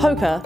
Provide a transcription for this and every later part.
poker,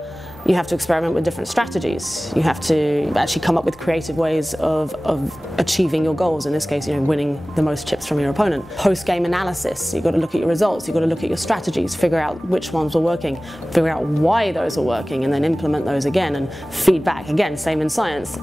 you have to experiment with different strategies. You have to actually come up with creative ways of, of achieving your goals. In this case, you know, winning the most chips from your opponent. Post-game analysis, you've got to look at your results, you've got to look at your strategies, figure out which ones were working, figure out why those are working, and then implement those again and feedback. Again, same in science.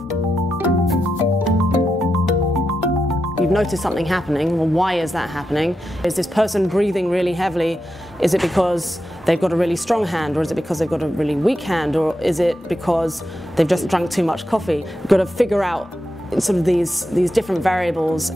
You've noticed something happening. Well, why is that happening? Is this person breathing really heavily? Is it because they've got a really strong hand, or is it because they've got a really weak hand, or is it because they've just drunk too much coffee? You've got to figure out sort of these, these different variables.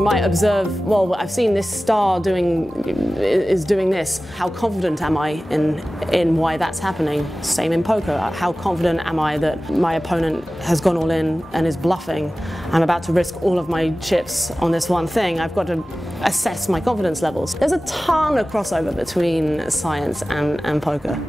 You might observe, well, I've seen this star doing is doing this. How confident am I in in why that's happening? Same in poker. How confident am I that my opponent has gone all in and is bluffing? I'm about to risk all of my chips on this one thing. I've got to assess my confidence levels. There's a ton of crossover between science and, and poker.